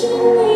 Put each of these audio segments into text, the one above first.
心里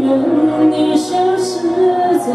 让你消失在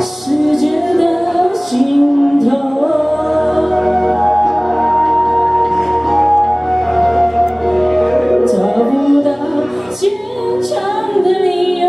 世界的尽头，找不到坚强的理由，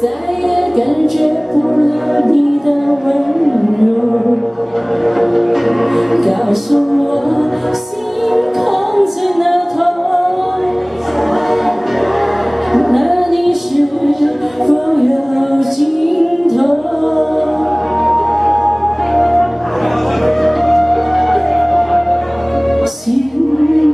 再也感觉不到你的温柔。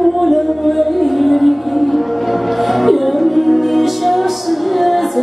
无能为力，让你消失在。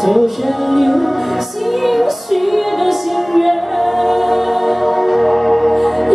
就像流星许的心愿，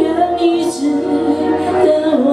让你知道我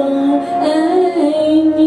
爱你。